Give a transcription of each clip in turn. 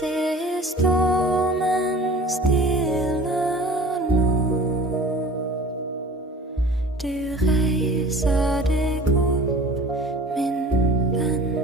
Se stormen stilner nå. Du reiser deg opp, min venn.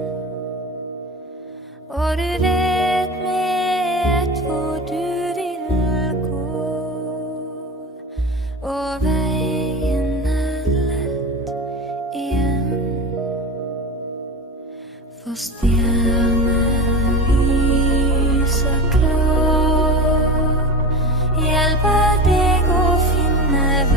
Og du vet med ett hvor du vil gå. Og veien er lett igjen. For stjerner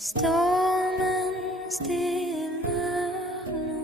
Stormen stilner nå.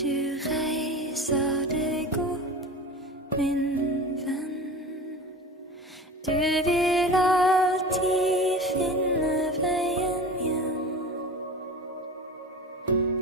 Du reiser deg opp, min venn. Du vil alltid finne veien hjem.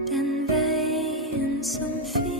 Den veien som finnes.